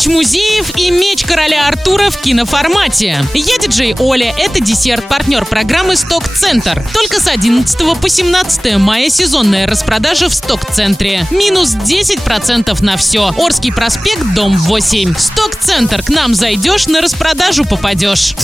Ночь музеев и меч короля Артура в киноформате. Я диджей Оля, это десерт, партнер программы Сток Центр. Только с 11 по 17 мая сезонная распродажа в Сток Центре. Минус 10% на все. Орский проспект, дом 8. Сток Центр. К нам зайдешь, на распродажу попадешь.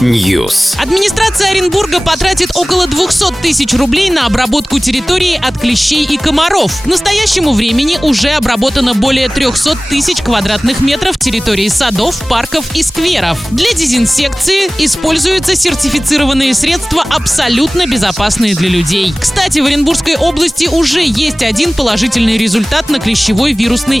News. Администрация Оренбурга потратит около 200 тысяч рублей на обработку территории от клещей и комаров. К настоящему времени уже обработано более 300 тысяч квадратных метров территории садов, парков и скверов. Для дезинсекции используются сертифицированные средства, абсолютно безопасные для людей. Кстати, в Оренбургской области уже есть один положительный результат на клещевой вирусный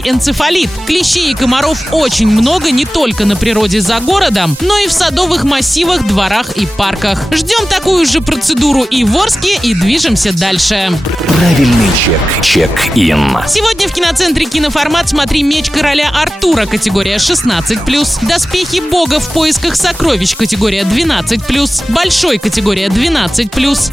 энцефалит. Клещей и комаров очень много не только на природе за городом, но и в садовых массивах, дворах и парках. Ждем такую же процедуру и в Орске и движемся дальше. Правильный чек. Чек-ин. Сегодня в киноцентре киноформат «Смотри меч короля Артура» категория 16+, «Доспехи бога в поисках сокровищ» категория 12+, «Большой» категория 12+,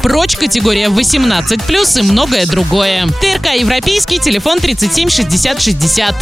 «Прочь» категория 18+, и многое другое. ТРК «Европейский», телефон 37 60 60.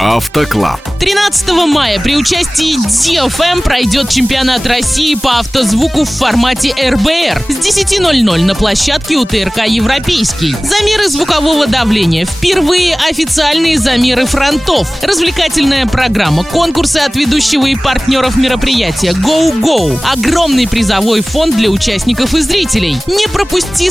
Автоклаб. 13 мая при участии DFM пройдет чемпионат России по автозвуку в формате РБР с 10.00 на площадке у ТРК «Европейский». Замеры звукового давления. Впервые официальные замеры фронтов. Развлекательная программа, конкурсы от ведущего и партнеров мероприятия Go Go. Огромный призовой фонд для участников и зрителей. Не пропусти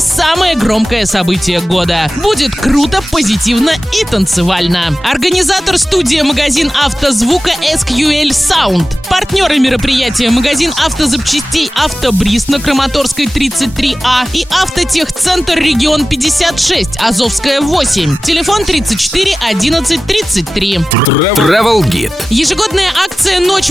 самое громкое событие года. Будет круто, позитивно и танцевально. Организатор студия магазин автозвука SQL Sound. Партнеры мероприятия магазин автозапчастей Автобриз на Краматорской 33А и Автотехцентр регион 56 Азовская 8. Телефон 34 11 33. Travel Guide. Ежегодная акция «Ночь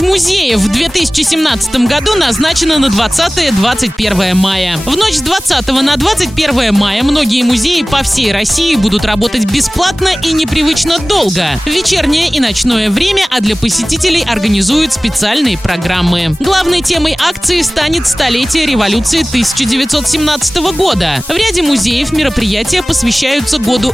музеев» в 2017 году назначена на 20-21 мая. В ночь с 20 на 21 мая многие музеи по всей России будут работать бесплатно и непривычно долго. Вечернее и ночное время, а для посетителей организуют специальные программы. Главной темой акции станет столетие революции 1917 года. В ряде музеев мероприятия посвящаются году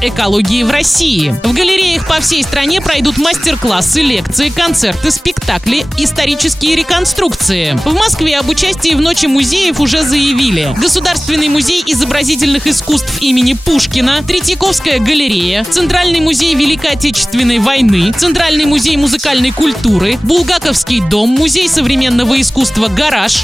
экологии в России. В галереях по всей стране пройдут мастер-классы, лекции, концерты, спектакли, исторические реконструкции. В Москве об участии в Ночи музеев уже заявили. Государственный музей изобразительных искусств имени Пушкина, Третьяковская галерея, Центральный музей Великой Отечественной войны, Центральный музей музыкальной культуры, Булгаковский дом, Музей современного искусства «Гараж»,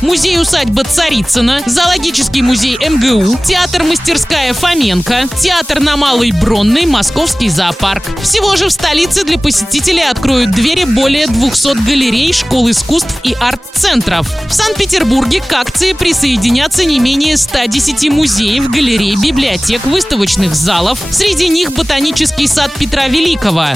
Музей-усадьба Царицына, Зоологический музей МГУ, Театр-мастерская Фоменко, Театр на Малой Бронной, Московский зоопарк. Всего же в столице для посетителей откроют двери более 200 галерей, школ искусств и арт-центров. В Санкт-Петербурге к акции присоединятся не менее 110 музеев, галерей, библиотек, выставочных залов. Среди них Ботанический сад Петра Великого,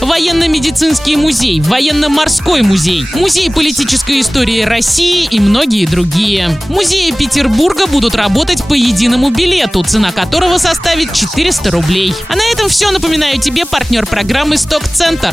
Военно-медицинский музей, Военно-морской музей, Музей политической истории России и многие другие. Музеи Петербурга будут работать по единому билету, цена которого составит 400 рублей. А на этом все. Напоминаю тебе партнер программы «Сток Центр».